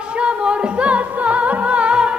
akşam orta sabah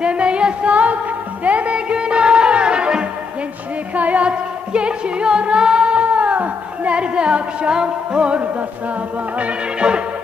Deme yasak deme günah. Gençlik hayat geçiyor ah. Nerede akşam orada sabah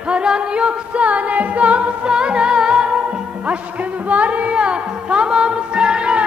Paran yoksa ne gam sana? Aşkın var ya tamam sana.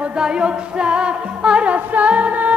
O da yoksa arasana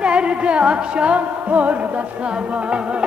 Nerede akşam orada sabah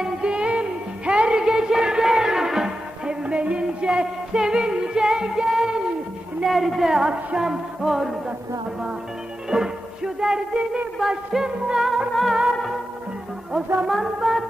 Seslendim her gece gel. Sevmeyince, sevince gel. Nerede akşam, orada sabah. Şu derdini başından at. O zaman bak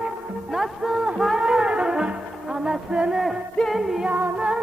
nasıl hayat. Anasını dünyanın